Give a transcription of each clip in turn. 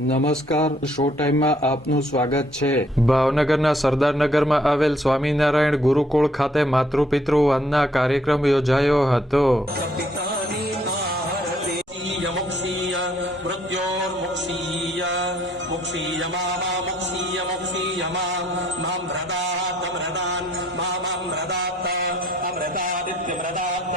નમસ્કાર શો ટાઈમમાં આપનું સ્વાગત છે. ભાવનગરના સરદારનગરમાં આવેલ સ્વામિનારાયણ ગુરુકુળ ખાતે માતૃપિતૃ વંદના કાર્યક્રમ યોજાયો હતો.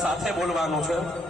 સાથે બોલવાનું છે.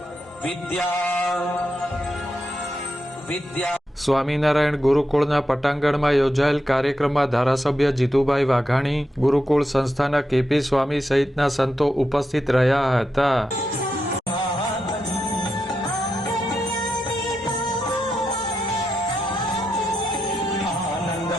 સ્વામિનારાયણ ગુરુકુળના પટાંગણમાં યોજાયેલ કાર્યક્રમમાં ધારાસભ્ય જીતુભાઈ વાઘાણી ગુરુકુળ સંસ્થાના કેપી સ્વામી સહિતના સંતો ઉપસ્થિત રહ્યા હતા.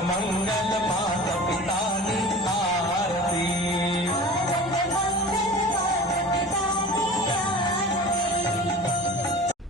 મંગલ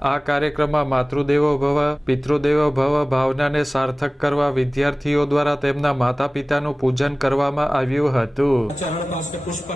આ કાર્યક્રમમાં માતૃદેવો ભવ, પિતૃદેવો ભવ ભાવનાને સાર્થક કરવા વિદ્યાર્થીઓ દ્વારા તેમના માતા પિતાનું પૂજન કરવામાં આવ્યું હતું. ચરણ પાસે પુષ્પ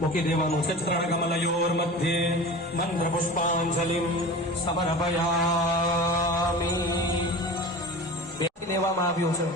મૂકી દેવાનું છે. ત્રણગમલયોર મધ્યે મંત્ર પુષ્પાંજલિ સમર્પયામી દેવામાં આવ્યો છે.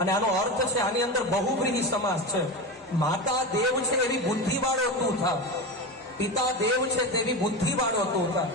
અને આનો અર્થ છે, આની અંદર બહુવ્રીહી સમાસ છે. માતા દેવ છે એવી બુદ્ધિવાળો તું થા. પિતા દેવ છે તેવી બુદ્ધિવાળો તું થા.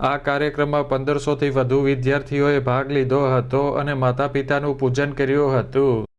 આ કાર્યક્રમમાં પંદરસોથી વધુ વિદ્યાર્થીઓએ ભાગ લીધો હતો અને માતા પિતાનું પૂજન કર્યું હતું.